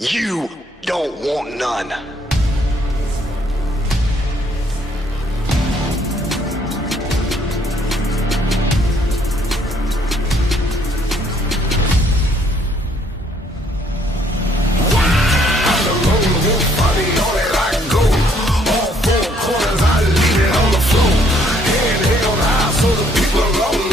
You don't want none.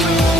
Thank you.